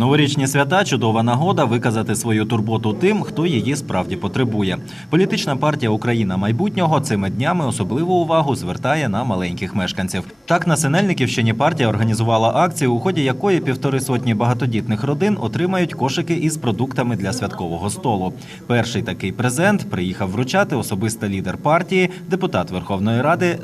Новорічні свята чудова нагода виказати свою турботу тим, хто її справді потребує. Політична партія Україна майбутнього цими днями особливу увагу звертає на маленьких мешканців. Так на Синельниківщині партія організувала акцію, у ході якої півтори сотні багатодітних родин отримають кошики із продуктами для святкового столу. Перший такий презент приїхав вручати особисто лідер партії, депутат Верховної Ради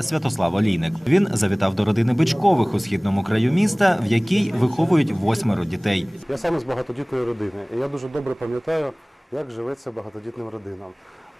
Святослав Олійник. Він завітав до родини Бичкових у східному краю міста, в якій виховують восьмеро дітей. Я саме з багатодітної родини, і я дуже добре пам'ятаю, як живеться багатодітним родинам.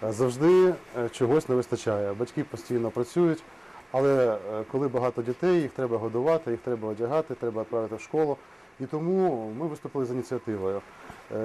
Е, Завжди е, чогось не вистачає. Батьки постійно працюють, але е, коли багато дітей, їх треба годувати, їх треба одягати, треба відправити в школу. І тому ми виступили з ініціативою,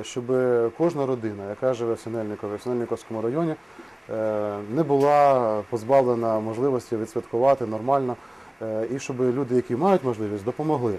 щоб кожна родина, яка живе в Синельникові, в Синельниковському районі, не була позбавлена можливості відсвяткувати нормально, і щоб люди, які мають можливість, допомогли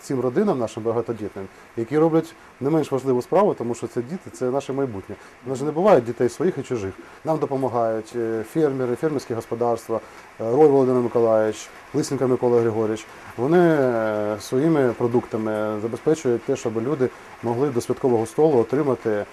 цим родинам, нашим багатодітним, які роблять не менш важливу справу, тому що це діти, це наше майбутнє. У нас же не буває дітей своїх і чужих. Нам допомагають е, фермери, фермерські господарства, е, Рой Володимир Миколаївич, Лисенко Микола Григорійович. Вони е, своїми продуктами забезпечують те, щоб люди могли до святкового столу отримати,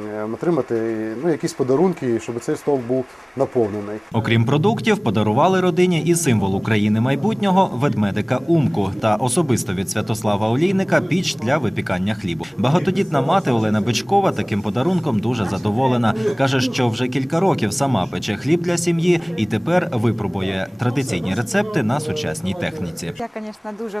отримати ну, якісь подарунки, щоб цей стол був наповнений. Окрім продуктів, подарували родині і символ України майбутнього ведмедика Умку та особисто від Святослава Олійника піч для випікання хлібу. Багатодітна мати Олена Бичкова таким подарунком дуже задоволена. каже, що вже кілька років сама пече хліб для сім'ї і тепер випробує традиційні рецепти на сучасній техніці. Я, конечно, дуже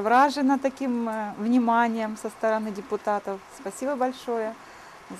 вражена таким э, вниманием со стороны депутатов. Спасибо большое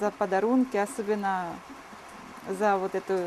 за подарунки, особенно за вот эту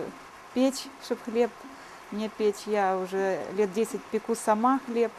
печь, чтобы хлеб мне печь. Я уже лет 10 пеку сама хлеб.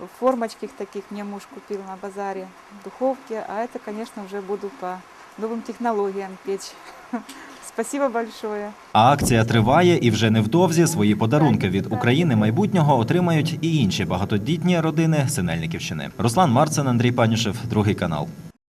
В формочках таких мне муж купил на базаре, духовки. А это, конечно, уже буду по новым технологиям печь. Спасибо большое. А акція триває і вже невдовзі свої подарунки від України майбутнього отримають і інші багатодітні родини Синельниківщини. Руслан Марцин, Андрій Панюшев, другий канал.